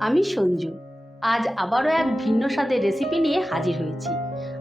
আমি সঞ্জু। আজ আবারও এক ভিন্ন স্বাদের রেসিপি নিয়ে হাজির হয়েছি।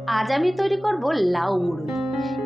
আজ আমি তৈরি করব লাউ মুরুলি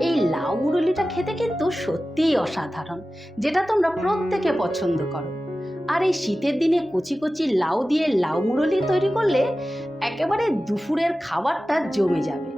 এই লাউ মুরুলিটা খেতে কিন্তু সত্যিই অসাধারণ, যেটা তোমরা প্রত্যেকে পছন্দ করো। আর এই শীতের দিনে কচি কচি লাউ দিয়ে লাউ মুরুলি তৈরি করলে একেবারে দুপুরের খাবারটা জমে যাবে।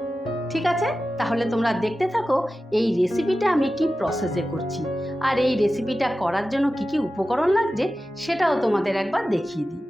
ঠিক আছে? তাহলে তোমরা দেখতে থাকো এই রেসিপিটা আমি কি প্রসেসে করছি। আর এই রেসিপিটা করার জন্য কি কি উপকরণ লাগছে সেটাও তোমাদের একবার দেখিয়ে দিই।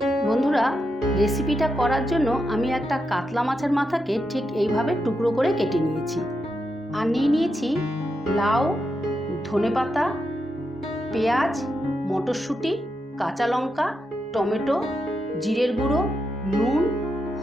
বন্ধুরা রেসিপিটা করার জন্য আমি একটা কাতলা মাছের মাথাকে ঠিক এইভাবে টুকরো করে কেটে নিয়েছি। আর নিয়ে নিয়েছি লাউ, ধনেপাতা, পেঁয়াজ, মটরশুঁটি, কাঁচা লঙ্কা, টমেটো, জিরের গুঁড়ো, নুন,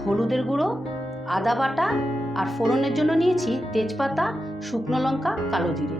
হলুদের গুঁড়ো, আদা বাটা আর ফোড়নের জন্য নিয়েছি তেজপাতা, শুকনো লঙ্কা, কালো জিরে।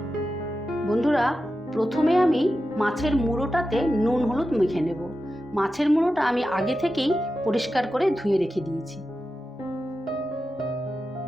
বন্ধুরা, প্রথমে আমি মাছের মুড়োটাতে নুন, হলুদ মেখে নেব। মাছের মুড়োটা আমি আগে থেকেই পরিষ্কার করে ধুয়ে রেখে দিয়েছি।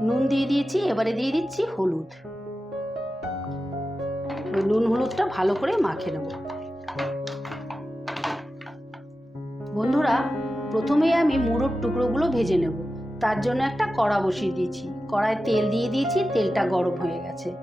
নুন দিয়ে দিয়েছি, এবারে দিয়ে দিচ্ছি হলুদ। নুন হলুদটা ভালো করে মাখে নেব। বন্ধুরা প্রথমেই আমি মুড়োর টুকরোগুলো ভেজে নেব। তার জন্য একটা কড়া বসিয়ে দিয়েছি। কড়ায় তেল দিয়ে দিয়েছি, তেলটা গরম হয়ে গেছে।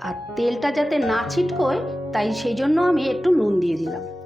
আর তেলটা যাতে না ছিটকোয়, তাই সেই জন্য আমি একটু নুন দিয়ে দিলাম।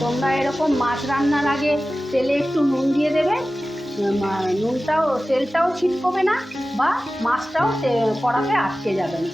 তোমরা এরকম মাছ রান্নার আগে তেলে একটু নুন দিয়ে দেবে। নুনটাও, তেলটাও ছিটকবে না বা মাছটাও কড়াতে আটকে যাবে না।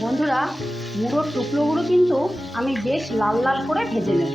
বন্ধুরা মুড়োর টুকরোগুলো কিন্তু আমি বেশ লাল লাল করে ভেজে নেব।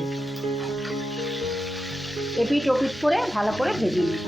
এপিট ওপিট করে ভালো করে ভেজে নেব।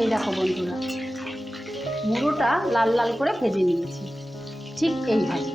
এই দেখো বন্ধুরা মুড়োটা লাল লাল করে ভেজে নিয়েছি। ঠিক এইভাবে।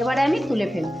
এবারে আমি তুলে ফেলব।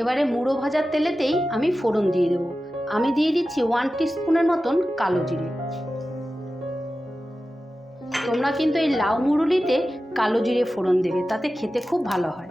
এবারে মুড়ো ভাজার তেলেতেই আমি ফোড়ন দিয়ে দেবো। আমি দিয়ে দিচ্ছি ওয়ান স্পুনের মতন কালো জিরে। তোমরা কিন্তু এই লাউ মুরুলিতে কালো জিরে ফোড়ন দেবে, তাতে খেতে খুব ভালো হয়।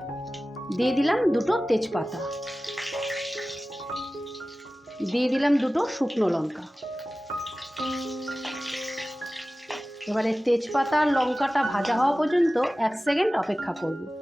দিয়ে দিলাম দুটো তেজপাতা। দিয়ে দিলাম দুটো শুকনো লঙ্কা। এবারে তেজপাতা আর লঙ্কাটা ভাজা হওয়া পর্যন্ত এক সেকেন্ড অপেক্ষা করব।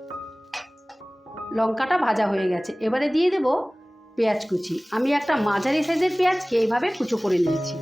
লঙ্কাটা ভাজা হয়ে গেছে। এবারে দিয়ে দেব পেঁয়াজ কুচি। আমি একটা মাঝারি সাইজের পেঁয়াজকে এইভাবে কুচো করে নিয়েছি।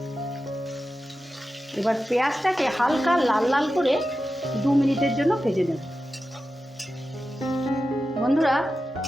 এবার পেঁয়াজটাকে হালকা লাল লাল করে দু মিনিটের জন্য ভেজে নেব। বন্ধুরা,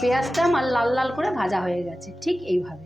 পেঁয়াজটা আমার লাল লাল করে ভাজা হয়ে গেছে, ঠিক এইভাবে।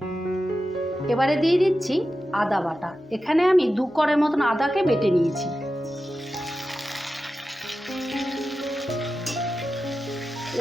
এবারে দিয়ে দিচ্ছি আদা বাটা। এখানে আমি দু করের মতন আদাকে বেটে নিয়েছি।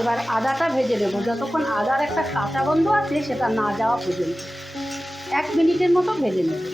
এবার আদাটা ভেজে নেব। যতক্ষণ আদার একটা কাঁচা গন্ধ আছে, সেটা না যাওয়া পর্যন্ত। এক মিনিটের মতো ভেজে নেব।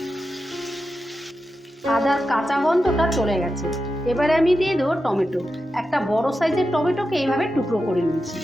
আদার কাঁচা গন্ধটা চলে গেছে। এবারে আমি দিয়ে দেবো টমেটো। একটা বড় সাইজের টমেটোকে এইভাবে টুকরো করে নিয়েছি।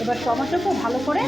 এবার টমেটোকে ভালো করে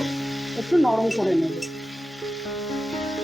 একটু নরম করে নেব।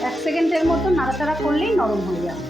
এক সেকেন্ডের মতো নাড়াচাড়া করলেই নরম হয়ে যাবে।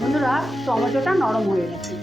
বন্ধুরা, টমেটোটা নরম হয়ে গেছে।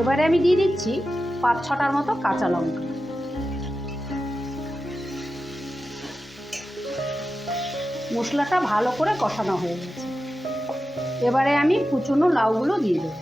এবারে আমি দিয়ে দিচ্ছি পাঁচ ছটার মতো কাঁচা লঙ্কা। মশলাটা ভালো করে কষানো হয়ে গেছে। এবারে আমি কুচনো লাউগুলো দিয়ে দেবো।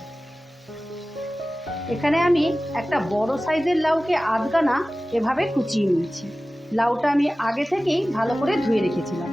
এখানে আমি একটা বড় সাইজের লাউকে আধগানা এভাবে কুচিয়ে নিয়েছি। লাউটা আমি আগে থেকেই ভালো করে ধুয়ে রেখেছিলাম।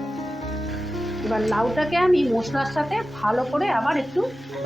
এবার লাউটাকে আমি মশলার সাথে ভালো করে আবার একটু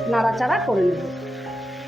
নাড়াচাড়া করে নেব।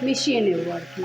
মিশিয়ে নেব আর কি।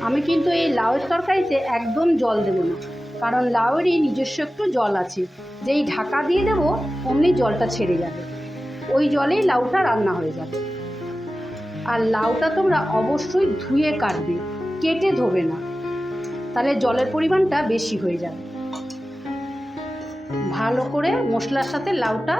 আমি কিন্তু এই লাউয়ের তরকারিতে একদম জল দেব না। কারণ লাউয়েরই নিজস্ব একটু জল আছে। যেই ঢাকা দিয়ে দেবো, অমনি জলটা ছেড়ে যাবে। ওই জলেই লাউটা রান্না হয়ে যাবে। আর লাউটা তোমরা অবশ্যই ধুয়ে কাটবে, কেটে ধোবে না। তাহলে জলের পরিমাণটা বেশি হয়ে যাবে। ভালো করে মশলার সাথে লাউটা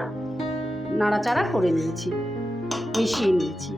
নাড়াচাড়া করে নিয়েছি, মিশিয়ে নিয়েছি।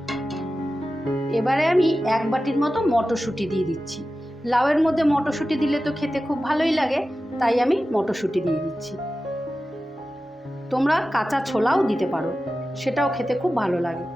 এবারে আমি এক বাটির মতো মটরশুঁটি দিয়ে দিচ্ছি। লাউয়ের মধ্যে মটরশুঁটি দিলে তো খেতে খুব ভালোই লাগে, তাই আমি মটরশুঁটি দিয়ে দিচ্ছি। তোমরা কাঁচা ছোলাও দিতে পারো, সেটাও খেতে খুব ভালো লাগে।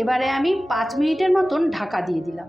এবারে আমি পাঁচ মিনিটের মতন ঢাকা দিয়ে দিলাম।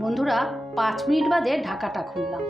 বন্ধুরা, পাঁচ মিনিট বাদে ঢাকাটা খুললাম।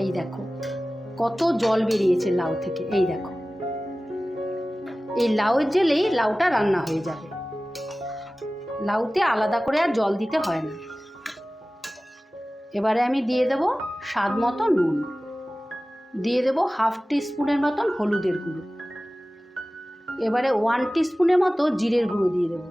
এই দেখো। কত জল বেরিয়েছে লাউ থেকে। এই দেখো। এই লাউয়ের জেলেই লাউটা রান্না হয়ে যাবে। লাউতে আলাদা করে আর জল দিতে হয় না। এবারে আমি দিয়ে দেব স্বাদ মতো নুন। দিয়ে দেব হাফ স্পুনের মতন হলুদের গুঁড়ো। এবারে ওয়ান স্পুনের মতো জিরের গুঁড়ো দিয়ে দেব।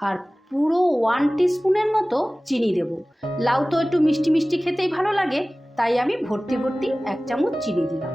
আর পুরো ওয়ান স্পুনের মতো চিনি দেব। লাউ তো একটু মিষ্টি মিষ্টি খেতেই ভালো লাগে। তাই আমি ভর্তি ভর্তি এক চামচ চিনি দিলাম।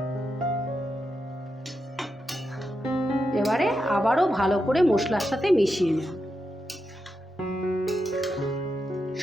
এবারে আবারও ভালো করে মশলার সাথে মিশিয়ে নেব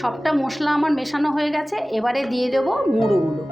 সবটা মশলা আমার মেশানো হয়ে গেছে, এবারে দিয়ে দেব মুড়োগুলো।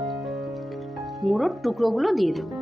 মুড়োর টুকরোগুলো দিয়ে দেবো।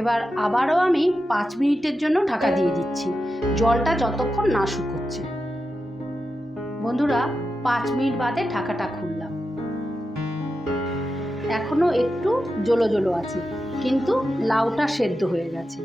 এবার আবারও আমি পাঁচ মিনিটের জন্য ঢাকা দিয়ে দিচ্ছি। জলটা যতক্ষণ না শুকোচ্ছে। বন্ধুরা, পাঁচ মিনিট বাদে ঢাকাটা খুললাম। এখনও একটু জলো জলো আছে, কিন্তু লাউটা সেদ্ধ হয়ে গেছে।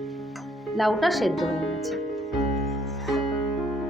লাউটা সেদ্ধ হয়ে গেছে।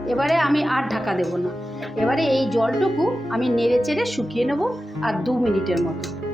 এবারে আমি আর ঢাকা দেব না। এবারে এই জলটুকু আমি নেড়ে চেড়ে শুকিয়ে নেব, আর দু মিনিটের মতো।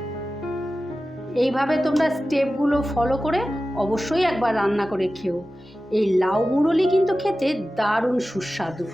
এইভাবে তোমরা স্টেপগুলো ফলো করে অবশ্যই একবার রান্না করে খেও। এই লাউ মুরলি কিন্তু খেতে দারুণ সুস্বাদু।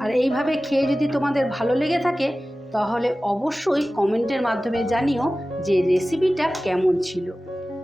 আর এইভাবে খেয়ে যদি তোমাদের ভালো লেগে থাকে, তাহলে অবশ্যই কমেন্টের মাধ্যমে জানিও যে রেসিপিটা কেমন ছিল।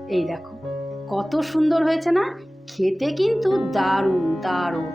এই দেখো, কত সুন্দর হয়েছে না? খেতে কিন্তু দারুণ দারুণ,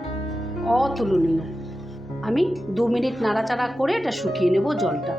অতুলনীয়। আমি দু মিনিট নাড়াচাড়া করে এটা শুকিয়ে নেব জলটা।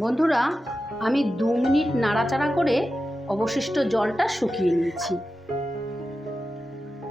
বন্ধুরা আমি দু মিনিট নাড়াচাড়া করে অবশিষ্ট জলটা শুকিয়ে নিয়েছি।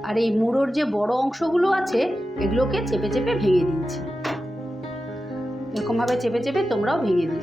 আর এই মুড়োর যে বড় অংশগুলো আছে, এগুলোকে চেপে চেপে ভেঙে দিয়েছি। এরকমভাবে চেপে চেপে তোমরাও ভেঙে দিও।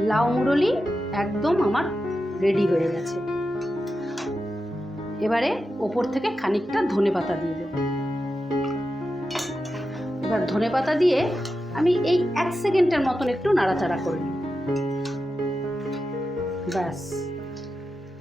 লাউ মুরলি একদম আমার রেডি হয়ে গেছে। এবারে ওপর থেকে খানিকটা ধনে পাতা দিয়ে দেবো। এবার ধনে পাতা দিয়ে আমি এই এক সেকেন্ডের মতন একটু নাড়াচাড়া করে নিই ব্যাস।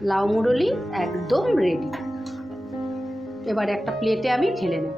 লাউ মুরলি একদম রেডি এবার একটা প্লেটে আমি ঢেলে নেব।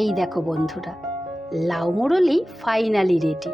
এই দেখো বন্ধুরা, লাউ মুরলি ফাইনালি রেডি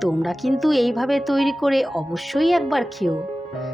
তোমরা কিন্তু এইভাবে তৈরি করে অবশ্যই একবার খেও।